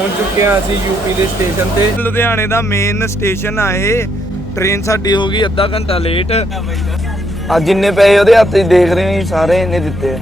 ਪਹੁੰਚ ਚੁੱਕੇ ਹਾਂ ਅਸੀਂ ਯੂਪੀ ਦੇ ਸਟੇਸ਼ਨ ਤੇ। ਲੁਧਿਆਣੇ ਦਾ ਮੇਨ ਸਟੇਸ਼ਨ ਆ ਇਹ। ਟ੍ਰੇਨ ਸਾਡੀ ਹੋ ਗਈ ਅੱਧਾ ਘੰਟਾ ਲੇਟ ਆ ਜਿੰਨੇ ਪੈਸੇ ਉਹਦੇ ਹੱਥ 'ਚ ਦੇਖ ਰਹੇ ਹੋ ਸਾਰੇ ਇਹਨੇ ਦਿੱਤੇ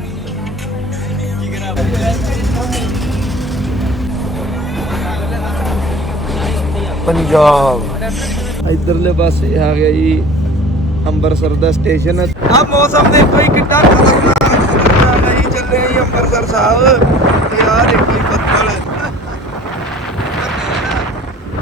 ਪੰਜਾਬ। ਇਧਰਲੇ ਪਾਸੇ ਆ ਗਿਆ ਜੀ, ਅੰਮ੍ਰਿਤਸਰ ਦਾ ਸਟੇਸ਼ਨ ਆ ਮੌਸਮ ਦੇਖੋ ਜੀ, ਕਿੱਡਾ ਖਤਰਨਾਕ ਹੈ ਜੀ ਚੱਲੇ ਜੀ ਅੰਮ੍ਰਿਤਸਰ ਸਾਹਿਬ। ਤੇ ਆ ਦੇਖੋ ਬੱਦਲ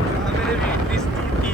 ਆਹ ਮੇਰੇ ਵੀਰ ਦੀ ਸਕੂਟੀ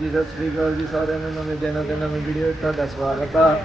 ਹਾਂਜੀ ਸਤਿ ਸ੍ਰੀ ਅਕਾਲ ਜੀ ਸਾਰਿਆਂ ਨੂੰ ਨਵੇਂ ਦਿਨ ਤੇ ਨਵੀਂ ਵੀਡੀਓ ਵਿੱਚ ਤੁਹਾਡਾ ਸਵਾਗਤ ਆ।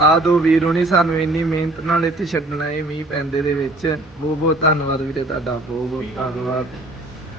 ਆ ਦੋ ਵੀਰ ਹੋਣੀ ਸਾਨੂੰ ਇੰਨੀ ਮਿਹਨਤ ਨਾਲ ਇੱਥੇ ਛੱਡਣਾ ਇਹ ਮੀਂਹ ਪੈਂਦੇ ਦੇ ਵਿੱਚ। ਬਹੁਤ ਬਹੁਤ ਧੰਨਵਾਦ ਵੀਰੇ ਤੁਹਾਡਾ ਬਹੁਤ ਬਹੁਤ ਧੰਨਵਾਦ।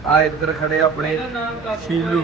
ਆ ਇੱਧਰ ਖੜੇ ਆਪਣੇ ਸ਼ੀਲੂ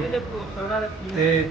ਤੇ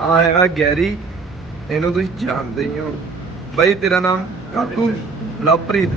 ਆ ਹੈਗਾ ਗੈਰੀ ਇਹਨੂੰ ਤੁਸੀਂ ਜਾਣਦੇ ਹੀ ਹੋ। ਬਾਈ ਤੇਰਾ ਨਾਮ ਕਾਕੂ? ਲਵਪ੍ਰੀਤ।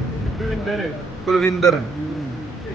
ਕੁਲਵਿੰਦਰ।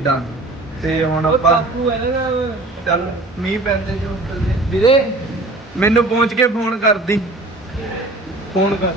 ਡਨ ਤੇ ਹੁਣ ਆਪਾਂ ਚੱਲ ਮੀਂਹ ਪੈਂਦੇ ਜੋ ਵੀਰੇ ਮੈਨੂੰ ਪਹੁੰਚ ਕੇ ਫੋਨ ਕਰਦੀ। ਫੋਨ ਕਰ।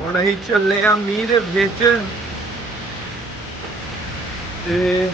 ਹੁਣ ਅਸੀਂ ਚੱਲੇ ਆ ਮੀਂਹ ਦੇ ਵਿੱਚ। ਤੇ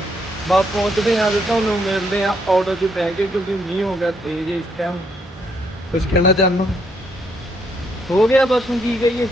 ਬਾ ਪਹੁੰਚਦੇ ਆ ਤੇ ਤੁਹਾਨੂੰ ਮਿਲਦੇ ਆ ਆਟੋ 'ਚ ਬਹਿ ਕੇ ਕਿਉਂਕਿ ਮੀਂਹ ਹੋ ਗਿਆ ਤੇਜ਼ ਇਸ ਟਾਈਮ ਕੁਝ ਕਹਿਣਾ ਚਾਹੁੰਦਾ ਹੋ? ਗਿਆ ਬਸ ਹੁਣ ਕੀ ਕਹੀਏ?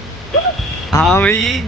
ਹਾਂ ਬਈ।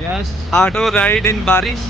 ਯੈਸ ਆਟੋ ਰਾਈਡ ਇਨ ਬਾਰਿਸ਼।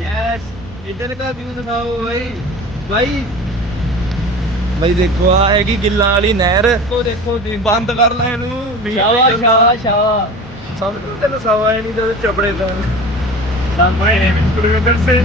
ਯੈਸ ਇਧਰ ਦਾ ਵਿਊ ਦਿਖਾਓ ਭਾਈ ਭਾਈ ਬਈ ਦੇਖੋ ਆ ਹੈਗੀ ਗਿੱਲਾਂ ਵਾਲੀ ਨਹਿਰ। ਦੇਖੋ ਦੇਖੋ ਦੀ ਬੰਦ ਕਰ ਲੈ ਇਹਨੂੰ। ਸ਼ਾਵਾ ਸ਼ਾਵਾ ਸ਼ਾਵਾ ਸਭ ਤੋਂ ਤੈਨੂੰ ਸਵਾ ਨਹੀਂ ਤਾਂ ਚਪੜੇ ਤਾਂ। ਸਾਹਮਣੇ ਨੇ ਬਿਲਕੁਲ ਉਧਰ ਸੇ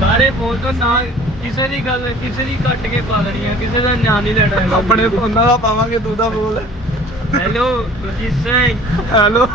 ਸਾਰੇ ਫੋਟੋ ਨਾਲ ਕਿਸੇ ਦੀ ਗੱਲ ਕਿਸੇ ਦੀ ਕੱਟ ਕੇ ਪਾ ਦੇਣੀ ਆ ਕਿਸੇ ਦਾ ਨਾਂ ਨਹੀਂ ਲੈਣਾ ਆਪਣੇ ਉਹਨਾਂ ਦਾ ਪਾਵਾਂਗੇ ਦੂਦਾ ਬੋਲ। Hello Rajit Singh hello.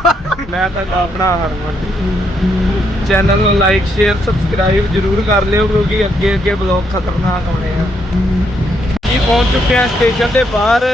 ਮੈਂ ਤਾਂ ਆਪਣਾ ਹਰਮਨ। ਚੈਨਲ ਨੂੰ ਲਾਈਕ ਸ਼ੇਅਰ ਸਬਸਕ੍ਰਾਈਬ ਜਰੂਰ ਕਰ ਲਿਓ ਕਿਉਂਕਿ ਅੱਗੇ ਅੱਗੇ ਬਲੌਗ ਖਤਰਨਾਕ ਆਉਣੇ ਆ। ਜੀ ਪਹੁੰਚ ਚੁੱਕੇ ਆ ਸਟੇਸ਼ਨ ਦੇ ਬਾਹਰ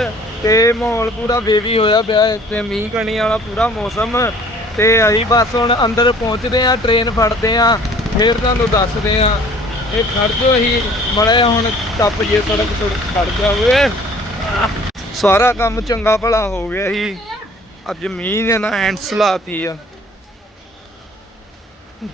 ਤੇ ਮਾਹੌਲ ਪੂਰਾ ਵੇਵੀ ਹੋਇਆ ਪਿਆ ਇੱਥੇ ਮੀਂਹ ਕਣੀ ਵਾਲਾ ਪੂਰਾ ਮੌਸਮ ਤੇ ਅਸੀਂ ਬਸ ਹੁਣ ਅੰਦਰ ਪਹੁੰਚਦੇ ਆ ਟ੍ਰੇਨ ਫੜਦੇ ਆ ਫਿਰ ਤੁਹਾਨੂੰ ਦੱਸਦੇ ਆ। ਇਹ ਖੜ ਜੋ ਹੀ ਮੜੇ ਹੁਣ ਟੱਪ ਜੇ ਸੜਕ ਸੜਕ ਖੜ ਜਾਵੇ ਸਾਰਾ ਕੰਮ ਚੰਗਾ ਭਲਾ ਹੋ ਗਿਆ ਸੀ। ਅੱਜ ਮੀਂਹ ਨੇ ਨਾ ਐਂਡਸ ਲਾਤੀ ਆ।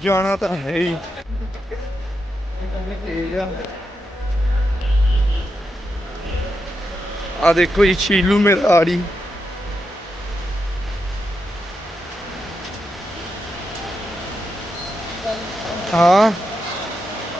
ਜਾਣਾ ਤਾਂ ਹੈ ਹੀ। ਆ ਦੇਖੋ ਜੀ ਸ਼ੀਲੂ ਮੇਰਾ ਆੜੀ। ਹਾਂ।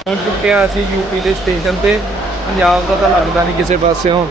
ਹੁਣ ਚੁੱਕੇ ਅਸੀਂ ਯੂਪੀ ਦੇ ਸਟੇਸ਼ਨ ਤੇ। ਪੰਜਾਬ ਦਾ ਤਾਂ ਲੱਗਦਾ ਨਹੀਂ ਕਿਸੇ ਪਾਸਿਓਂ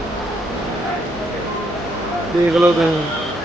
ਦੇਖ ਲਓ ਤੁਸੀਂ।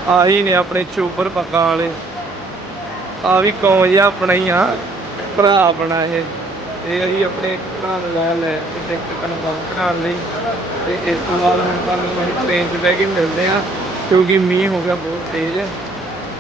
ਆ ਨੇ ਆਪਣੇ ਚੋਪਰ ਪੱਕਾਂ ਵਾਲੇ। ਆ ਵੀ ਕੌਮ ਜਿਹਾ ਆਪਣਾ ਹੀ ਆ। ਭਰਾ ਆਪਣਾ ਇਹ। ਤੇ ਅਸੀਂ ਆਪਣੇ ਭਰਾ ਨੂੰ ਲੈ ਲੈ ਟਿਕਟ ਕਨਫਰਮ ਕਰਾਉਣ ਲਈ। ਤੇ ਇਸ ਤੋਂ ਬਾਅਦ ਹੁਣ ਤੁਹਾਨੂੰ ਅਸੀਂ ਟ੍ਰੇਨ 'ਚ ਬਹਿ ਕੇ ਮਿਲਦੇ ਆ ਕਿਉਂਕਿ ਮੀਂਹ ਹੋ ਗਿਆ ਬਹੁਤ ਤੇਜ਼।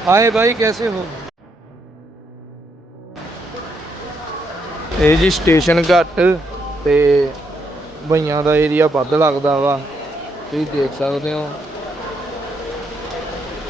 ਹਾਏ ਭਾਈ ਕੈਸੇ ਹੋ? ਇਹ ਜੀ ਸਟੇਸ਼ਨ ਘੱਟ ਤੇ ਬਈਆਂ ਦਾ ਏਰੀਆ ਵੱਧ ਲੱਗਦਾ ਵਾ। ਤੁਸੀਂ ਦੇਖ ਸਕਦੇ ਹੋ।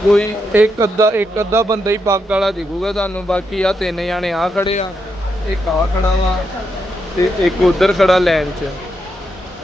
ਕੋਈ ਇੱਕ ਅੱਧਾ ਇੱਕ ਅੱਧਾ ਬੰਦਾ ਹੀ ਪੱਗ ਵਾਲਾ ਦਿਖੂਗਾ ਤੁਹਾਨੂੰ, ਬਾਕੀ ਆ ਤਿੰਨ ਜਾਣੇ ਆ ਖੜੇ ਆ, ਇੱਕ ਆ ਖੜਾ ਵਾ ਤੇ ਇੱਕ ਉਧਰ ਖੜਾ ਲੈਣ 'ਚ।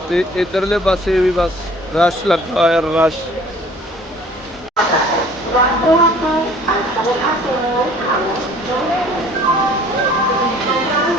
ਤੇ ਇਧਰਲੇ ਪਾਸੇ ਵੀ ਬਸ ਰਸ਼ ਲੱਗਾ ਹੋਇਆ, ਰਸ਼।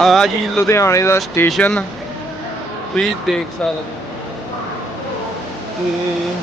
ਆ ਜੀ ਲੁਧਿਆਣੇ ਦਾ ਸਟੇਸ਼ਨ, ਤੁਸੀਂ ਦੇਖ ਸਕਦੇ ਤੇ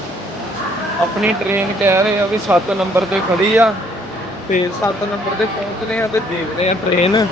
ਆਪਣੀ ਟ੍ਰੇਨ ਕਹਿ ਰਹੇ ਆ ਵੀ 7 ਨੰਬਰ ਤੇ ਖੜੀ ਆ ਤੇ 7 ਨੰਬਰ ਤੇ ਪਹੁੰਚਦੇ ਆ ਤੇ ਦੇਖਦੇ ਆ ਟ੍ਰੇਨ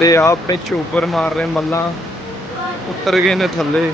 ਤੇ ਆ ਆਪਣੇ ਚੋਪਰ ਮਾਰ ਰਹੇ ਮੱਲਾਂ, ਉਤਰ ਗਏ ਨੇ ਥੱਲੇ।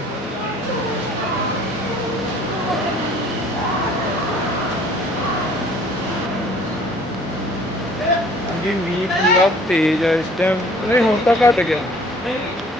ਜੀ ਮੀਂਹ ਪੂਰਾ ਤੇਜ਼ ਆ ਇਸ ਟਾਈਮ ਨਹੀਂ, ਹੁਣ ਤਾਂ ਘਟ ਗਿਆ।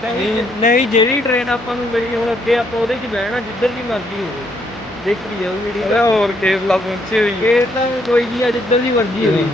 ਨਹੀਂ ਨਹੀਂ ਜਿਹੜੀ ਟ੍ਰੇਨ ਆਪਾਂ ਨੂੰ ਮਿਲੀ, ਹੁਣ ਅੱਗੇ ਆਪਾਂ ਉਹਦੇ 'ਚ ਬਹਿਣਾ, ਜਿੱਧਰ ਦੀ ਮਰਜ਼ੀ ਹੋਵੇ। ਦੇਖੀ ਜਾਓ ਜਿਹੜੀ ਅਰੇ ਹੋਰ ਕੇਰਲਾ ਪਹੁੰਚੇ ਹੋਈ ਇਹ ਤਾਂ ਕੋਈ ਨਹੀਂ ਆ ਜਿੱਧਰ ਦੀ ਮਰਜ਼ੀ ਹੋਵੇ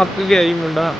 ਅੱਕ ਗਿਆ ਹੀ ਮੁੰਡਾ।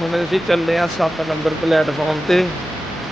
ਹੁਣ ਅਸੀਂ ਚੱਲੇ ਆ 7 ਨੰਬਰ ਪਲੇਟਫਾਰਮ ਤੇ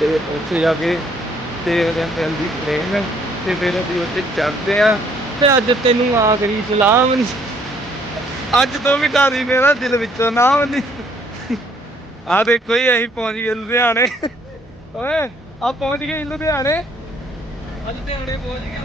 ਤੇ ਉੱਥੇ ਜਾ ਕੇ ਦੇਖਦੇ ਆਂ ਪੈਂਦੀ ਟ੍ਰੇਨ ਤੇ ਫਿਰ ਅਸੀਂ ਉੱਥੇ ਚੜ੍ਹਦੇ ਆ ਤੇ ਅੱਜ ਤੈਨੂੰ ਆਖਰੀ ਸਲਾਮ ਨਹੀਂ। ਅੱਜ ਤੋਂ ਵੀ ਡਾਰੀ ਮੇਰਾ ਦਿਲ ਵਿੱਚੋਂ ਨਾ ਨਹੀਂ। ਆ ਦੇਖੋ ਜੀ ਅਸੀਂ ਪਹੁੰਚ ਗਏ ਲੁਧਿਆਣੇ। ਓਏ ਆ ਪਹੁੰਚ ਗਏ ਲੁਧਿਆਣੇ।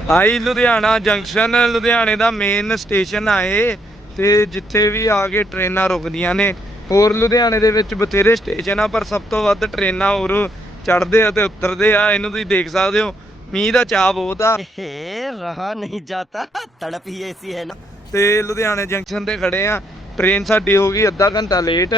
ਆਈ ਲੁਧਿਆਣਾ ਜੰਕਸ਼ਨ ਲੁਧਿਆਣੇ ਦਾ ਮੇਨ ਸਟੇਸ਼ਨ ਆਏ ਤੇ ਜਿੱਥੇ ਵੀ ਆ ਕੇ ਟ੍ਰੇਨਾਂ ਰੁਕਦੀਆਂ ਨੇ। ਹੋਰ ਲੁਧਿਆਣੇ ਦੇ ਵਿੱਚ ਬਥੇਰੇ ਸਟੇਸ਼ਨ ਆ ਪਰ ਸਭ ਤੋਂ ਵੱਧ ਟ੍ਰੇਨਾਂ ਹੋਰ ਚੜਦੇ ਆ ਤੇ ਉਤਰਦੇ ਆ ਇਹਨੂੰ ਤੁਸੀਂ ਦੇਖ ਸਕਦੇ ਹੋ। ਮੀਂਹ ਦਾ ਚਾਹ ਬਹੁਤ ਆ। ਹੇ ਰਹਾ ਨਹੀਂ ਜਾਤਾ। ਤੜਪ ਹੀ ਐਸੀ ਹੈ ਨਾ। ਤੇ ਲੁਧਿਆਣੇ ਜੰਕਸ਼ਨ ਤੇ ਖੜੇ ਆ। ਟ੍ਰੇਨ ਸਾਡੀ ਹੋ ਗਈ ਅੱਧਾ ਘੰਟਾ ਲੇਟ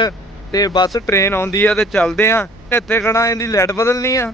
ਤੇ ਬਸ ਟ੍ਰੇਨ ਆਉਂਦੀ ਆ ਤੇ ਚੱਲਦੇ ਆ। ਇੱਥੇ ਖੜਾ ਇਹਦੀ ਲੈਟ ਬਦਲਣੀ ਆ।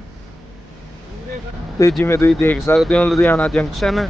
ਤੇ ਜਿਵੇਂ ਤੁਸੀਂ ਦੇਖ ਸਕਦੇ ਹੋ ਲੁਧਿਆਣਾ ਜੰਕਸ਼ਨ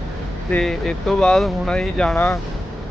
ਤੇ ਇਸ ਤੋਂ ਬਾਅਦ ਹੁਣ ਅਸੀਂ ਜਾਣਾ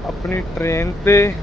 ਆਪਣੀ ਟ੍ਰੇਨ ਤੇ।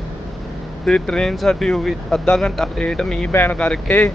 ਤੇ ਟ੍ਰੇਨ ਸਾਡੀ ਹੋ ਗਈ ਅੱਧਾ ਘੰਟਾ ਲੇਟ ਮੀਂਹ ਪੈਣ ਕਰਕੇ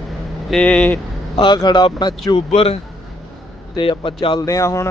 ਤੇ ਆ ਖੜਾ ਆਪਣਾ ਚੂਬਰ ਤੇ ਆਪਾਂ ਚੱਲਦੇ ਆ ਹੁਣ।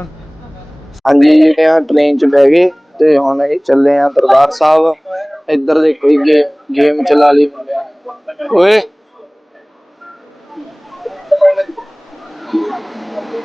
ਹਾਂਜੀ, ਜਿਹੜੇ ਆ ਟ੍ਰੇਨ 'ਚ ਬਹਿ ਗਏ ਤੇ ਹੁਣ ਇਹ ਚੱਲੇ ਆ ਦਰਬਾਰ ਸਾਹਿਬ। ਇੱਧਰ ਦੇਖੋ ਜੀ ਗੇਮ ਚਲਾ ਲਈ। ਓਏ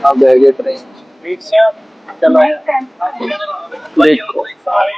ਆ ਬਹਿ ਗਏ ਟ੍ਰੇਨ 'ਚ। ਚਲੋ। ਦੇਖੋ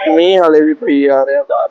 ਮੀਂਹ ਹਲੇ ਵੀ ਪਈ ਆ ਰਿਹਾ ਬਾਹਰ।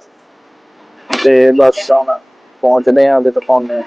ਤੇ ਬਸ ਹੁਣ ਪਹੁੰਚਦੇ ਆ ਤੇ ਦਿਖਾਉਂਦੇ ਆ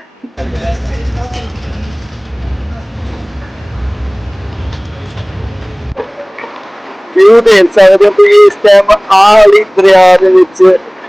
ਵਿਊ ਦੇਖ ਸਕਦੇ ਹੋ ਕਿ ਇਸ ਟਾਈਮ ਆਹ ਵਾਲੀ ਦਰਿਆ ਦੇ ਵਿੱਚ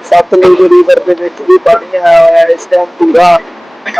ਸਤਲੁਜ ਰਿਵਰ ਦੇ ਵਿੱਚ ਵੀ ਪਾਣੀ ਆਇਆ ਹੋਇਆ ਹੈ ਇਸ ਟਾਈਮ ਪੂਰਾ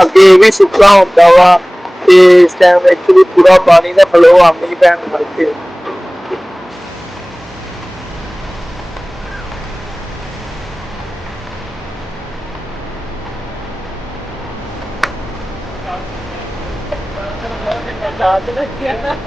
ਅੱਗੇ ਵੀ ਸੁੱਕਾ ਹੁੰਦਾ ਵਾ। ਤੇ ਇਸ ਟਾਈਮ ਐਕਚੁਅਲੀ ਪੂਰਾ ਪਾਣੀ ਦਾ ਫਲੋ ਆ ਮੀਂਹ ਪੈਣ ਕਰਕੇ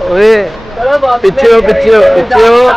ਓਏ ਪਿੱਛੇ ਹੋ ਪਿੱਛੇ ਹੋ ਪਿੱਛੇ ਹੋ।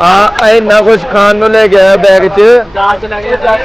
ਆ ਆ ਇੰਨਾ ਕੁਝ ਖਾਣ ਨੂੰ ਲੈ ਗਿਆ ਬੈਗ 'ਚ। ਜਾਂਚ ਲੱਗੇ ਜਾਂਚ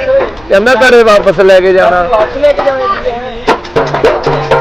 ਕਹਿੰਦਾ ਘਰੇ ਵਾਪਸ ਲੈ ਕੇ ਜਾਣਾ। ਲੈ ਕੇ ਜਾਵੇ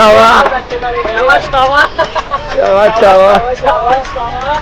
ਸ਼ਾਵਾ ਸ਼ਾਵਾ ਚਾਵਾ ਚਾਵਾ ਸ਼ਾਵਾ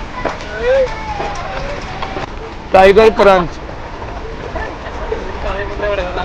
ਟਾਈਗਰ ਕਰੰਚ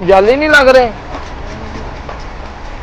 ਜਲ ਨਹੀਂ ਲੱਗ ਰਹੇ?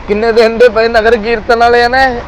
ਕਿੰਨੇ ਦਿਨ ਦੇ ਪਏ ਨਗਰ ਕੀਰਤਨ ਵਾਲੇ ਆ ਨਾ ਇਹ।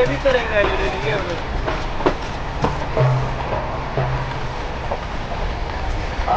ਵੀ ਕਰੇਗਾ ਜਿਹੜੇ ਨਹੀਂ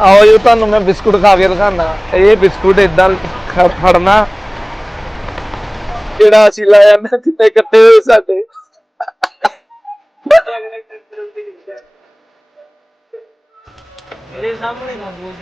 ਆਓ ਜੀ, ਤੁਹਾਨੂੰ ਮੈਂ ਬਿਸਕੁਟ ਖਾ ਕੇ ਦਿਖਾਣਾ ਇਹ ਬਿਸਕੁਟ ਇਦਾਂ ਫੜਨਾ ਜਿਹੜਾ ਅਸੀਂ ਲਾਇਆ ਨਾ ਕਿਤੇ ਕੱਟੇ ਹੋਏ ਸਾਡੇ। ਮੇਰੇ ਸਾਹਮਣੇ ਨਾ ਬੋਲ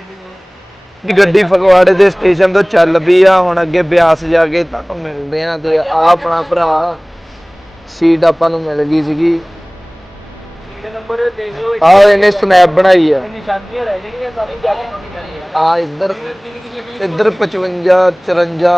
ਦੇ ਗੱਡੀ ਫਗਵਾੜੇ ਦੇ ਸਟੇਸ਼ਨ ਤੋਂ ਚੱਲ ਪਈ ਆ ਹੁਣ ਅੱਗੇ ਬਿਆਸ ਜਾ ਕੇ ਤੁਹਾਨੂੰ ਮਿਲਦੇ ਆ ਤੇ ਆ ਆਪਣਾ ਭਰਾ ਸੀਟ ਆਪਾਂ ਨੂੰ ਮਿਲ ਗਈ ਸੀਗੀ। ਨੰਬਰ ਲਓ ਆ ਇਹਨੇ ਸਨੈਪ ਬਣਾਈ ਆ। ਨਿਸ਼ਾਨੀਆਂ ਰਹਿ ਜਾਣਗੀਆਂ ਸਾਰੀ ਜਾ ਕੇ ਆ। ਇੱਧਰ ਇੱਧਰ 55 54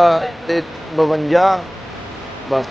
ਤੇ 52 ਬਸ।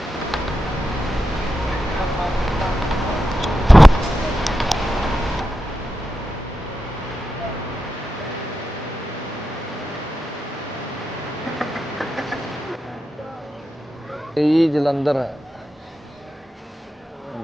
ਇਹ ਜਲੰਧਰ ਹੈ।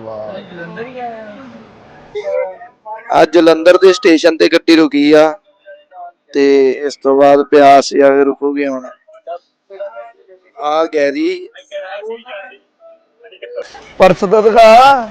ਵਾਹ। ਅੱਜ ਜਲੰਧਰ ਦੇ ਸਟੇਸ਼ਨ ਤੇ ਗੱਡੀ ਰੁਕੀ ਆ ਤੇ ਇਸ ਤੋਂ ਬਾਅਦ ਪਿਆਸ ਜਾ ਕੇ ਰੁਕੂਗੇ ਹੁਣ। ਆ ਗੈਰੀ ਪਰਸ ਤਾਂ ਦਿਖਾ।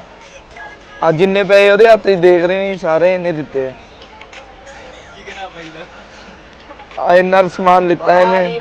ਆ ਜਿੰਨੇ ਪਏ ਉਹਦੇ ਹੱਥ 'ਚ ਦੇਖ ਰਹੇ ਨੇ ਸਾਰੇ ਇਹਨੇ ਦਿੱਤੇ। ਆ ਇੰਨਾ ਕੁ ਸਮਾਨ ਲਿੱਤਾ ਇਹਨੇ।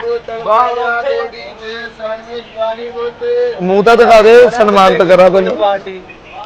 ਮੂੰਹ ਤਾਂ ਦਿਖਾ ਦੇ ਸਨਮਾਨਿਤ ਕਰਾ ਤੈਨੂੰ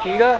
ਠੀਕ ਆ?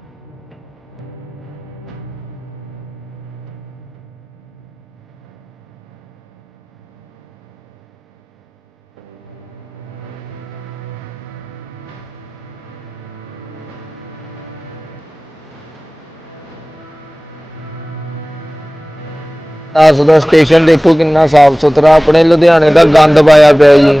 ਆਸ ਦਾ ਸਟੇਸ਼ਨ ਦੇਖੋ ਕਿੰਨਾ ਸਾਫ਼ ਸੁਥਰਾ ਆਪਣੇ ਲੁਧਿਆਣੇ ਦਾ ਗੰਦ ਪਾਇਆ ਪਿਆ ਜੀ।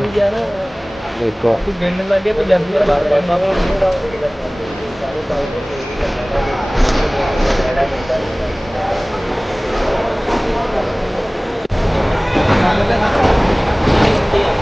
ਦੇਖੋ।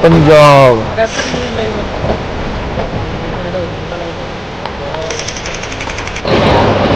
ਪੰਜਾਬੀ।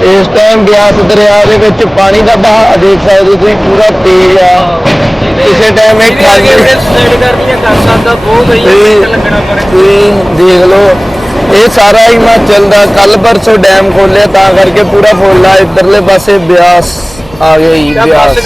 ਇਸ ਟਾਈਮ ਬਿਆਸ ਦਰਿਆ ਦੇ ਵਿੱਚ ਪਾਣੀ ਦਾ ਬਹਾਅ ਦੇਖ ਸਕਦੇ ਤੁਸੀਂ ਪੂਰਾ ਤੇਜ਼ ਆ। ਕਿਸੇ ਟਾਈਮ ਇਹ ਖਾਲੀ ਸਾਈਡ ਕਰਨੀ ਕਰ ਸਕਦਾ ਬਹੁਤ ਹੀ ਲੱਗਣਾ ਪਰ ਤੁਸੀਂ ਦੇਖ ਲਓ ਇਹ ਸਾਰਾ ਹਿਮਾਚਲ ਦਾ ਕੱਲ ਪਰਸੋਂ ਡੈਮ ਖੋਲਿਆ ਤਾਂ ਕਰਕੇ ਪੂਰਾ ਫੁੱਲ ਆ ਇਧਰਲੇ ਪਾਸੇ ਬਿਆਸ ਆ ਗਿਆ ਜੀ ਬਿਆਸ।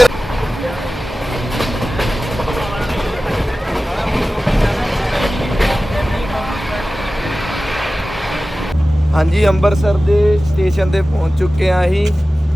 ਹਾਂਜੀ, ਅੰਮ੍ਰਿਤਸਰ ਦੇ ਸਟੇਸ਼ਨ ਤੇ ਪਹੁੰਚ ਚੁੱਕੇ ਆ ਅਸੀਂ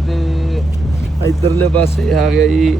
ਤੇ ਇਧਰਲੇ ਪਾਸੇ ਆ ਗਿਆ ਜੀ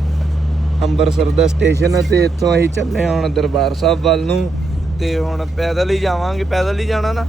ਅੰਮ੍ਰਿਤਸਰ ਦਾ ਸਟੇਸ਼ਨ ਤੇ ਇੱਥੋਂ ਅਸੀਂ ਚੱਲੇ ਹਾਂ ਹੁਣ ਦਰਬਾਰ ਸਾਹਿਬ ਵੱਲ ਨੂੰ ਤੇ ਹੁਣ ਪੈਦਲ ਹੀ ਜਾਵਾਂਗੇ, ਪੈਦਲ ਹੀ ਜਾਣਾ ਨਾ।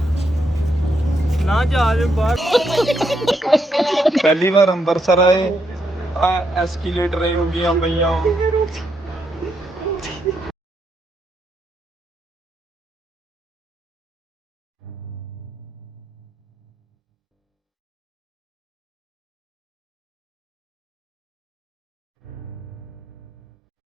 ਨਾ ਜਹਾਜ਼ ਬਾਹਰ। ਪਹਿਲੀ ਵਾਰ ਅੰਮ੍ਰਿਤਸਰ ਆਏ। ਆ ਐਸਕੇਲੇਟਰ ਹੋ ਗਈਆਂ ਪਈਆਂ।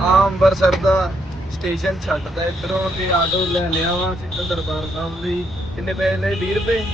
ਆ ਅੰਮ੍ਰਿਤਸਰ ਦਾ ਸਟੇਸ਼ਨ ਛੱਡਦਾ ਇਧਰੋਂ ਤੇ ਆਟੋ ਲੈ ਲਿਆ ਵਾ ਸਿੱਧਾ ਦਰਬਾਰ ਸਾਹਿਬ ਲਈ। ਕਿੰਨੇ ਪੈਸੇ ਲਏ? 20 ਰੁਪਏ?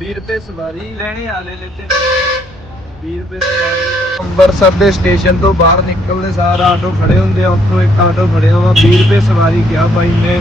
20 ਰੁਪਏ ਸਵਾਰੀ ਲੈਣੇ ਆਲੇ ਲੈਤੇ। 20 ਰੁਪਏ ਸਵਾਰੀ। ਅੰਮ੍ਰਿਤਸਰ ਦੇ ਸਟੇਸ਼ਨ ਤੋਂ ਬਾਹਰ ਨਿਕਲਦੇ ਸਾਰ ਆਟੋ ਖੜੇ ਹੁੰਦੇ ਆ, ਉੱਥੋਂ ਇੱਕ ਆਟੋ ਫੜਿਆ ਵਾ। 20 ਰੁਪਏ ਸਵਾਰੀ ਕਿਹਾ ਭਾਈ ਨੇ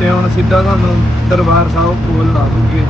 ਤੇ ਹੁਣ ਸਿੱਧਾ ਤੁਹਾਨੂੰ ਦਰਬਾਰ ਸਾਹਿਬ ਕੋਲ ਲਾ ਦੂਗੇ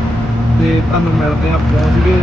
ਤੇ ਤੁਹਾਨੂੰ ਮਿਲਦੇ ਆ ਪਹੁੰਚ ਗਏ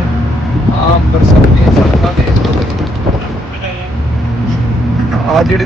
ਆ ਅੰਮ੍ਰਿਤਸਰ ਦੀਆਂ ਸੜਕਾਂ ਦੇ ਆ ਜਿਹੜੀ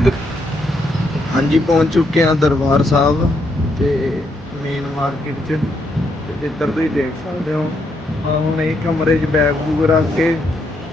ਹਾਂਜੀ, ਪਹੁੰਚ ਚੁੱਕੇ ਆ ਦਰਬਾਰ ਸਾਹਿਬ ਤੇ ਮੇਨ ਮਾਰਕੀਟ ਚ। ਤੇ ਇੱਧਰ ਤੁਸੀਂ ਦੇਖ ਸਕਦੇ ਹੋ ਆ ਹੁਣ ਇਹ ਕਮਰੇ 'ਚ ਬੈਗ ਬੂਗ ਰੱਖ ਕੇ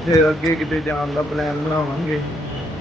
ਫਿਰ ਅੱਗੇ ਕਿਤੇ ਜਾਣ ਦਾ ਪਲਾਨ ਬਣਾਵਾਂਗੇ।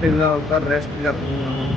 ਫਿਲਹਾਲ ਤਾਂ ਰੈਸਟ ਕਰਦੇ ਹਾਂ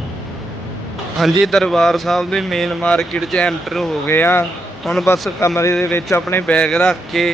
ਹਾਂਜੀ, ਦਰਬਾਰ ਸਾਹਿਬ ਦੇ ਮੇਨ ਮਾਰਕੀਟ 'ਚ ਐਂਟਰ ਹੋ ਗਏ ਆ ਹੁਣ ਬਸ ਕਮਰੇ ਦੇ ਵਿੱਚ ਆਪਣੇ ਬੈਗ ਰੱਖ ਕੇ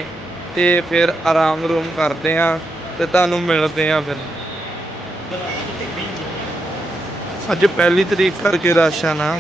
ਤੇ ਫਿਰ ਆਰਾਮ ਰੂਮ ਕਰਦੇ ਆ ਤੇ ਤੁਹਾਨੂੰ ਮਿਲਦੇ ਆ ਫਿਰ। ਅੱਜ ਪਹਿਲੀ ਤਰੀਕ ਕਰਕੇ ਰਸ਼ ਆ ਨਾ।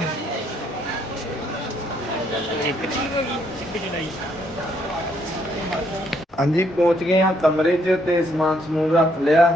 ਹਾਂਜੀ ਪਹੁੰਚ ਗਏ ਆ ਕਮਰੇ 'ਚ ਤੇ ਸਮਾਨ ਸਮੂਨ ਰੱਖ ਲਿਆ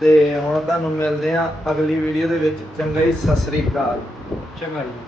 ਤੇ ਹੁਣ ਤੁਹਾਨੂੰ ਮਿਲਦੇ ਆ ਅਗਲੀ ਵੀਡੀਓ ਦੇ ਵਿੱਚ। ਚੰਗਾ ਜੀ ਸਤਿ ਸ੍ਰੀ ਅਕਾਲ। ਚੰਗਾ ਜੀ।